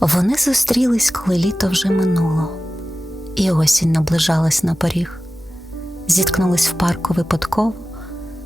Вони зустрілись, коли літо вже минуло, і осінь наближалась на поріг. Зіткнулись в парку випадково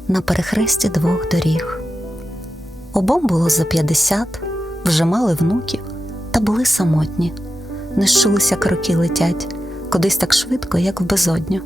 на перехресті двох доріг. Обом було за п'ятдесят, вже мали внуків та були самотні, не щулися кроки летять кудись так швидко, як в безодню.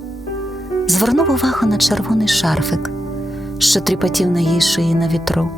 Звернув увагу на червоний шарфик, що тріпотів на її шиї на вітру,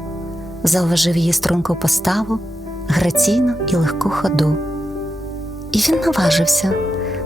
зауважив її струнку поставу, граційну і легку ходу. І він наважився,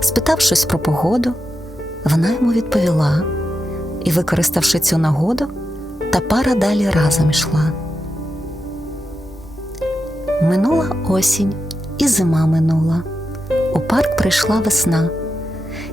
спитав щось про погоду, вона йому відповіла, і, використавши цю нагоду, та пара далі разом йшла. Минула осінь, і зима минула. У парк прийшла весна,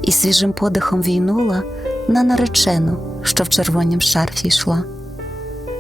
і свіжим подихом війнула на наречену, що в червонім шарфі йшла.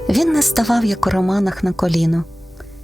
Він не ставав, як у романах на коліно,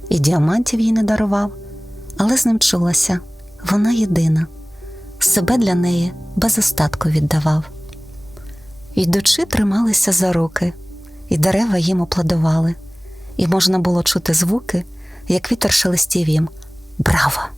і діамантів їй не дарував, але з ним чулася вона єдина, себе для неї без остатку віддавав. Йдучи, трималися за руки, і дерева їм оплодували, і можна було чути звуки, як вітер шелестів їм Браво!